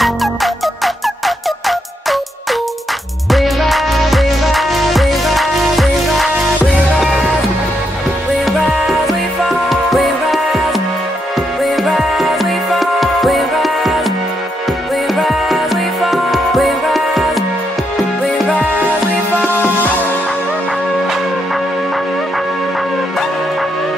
Bye.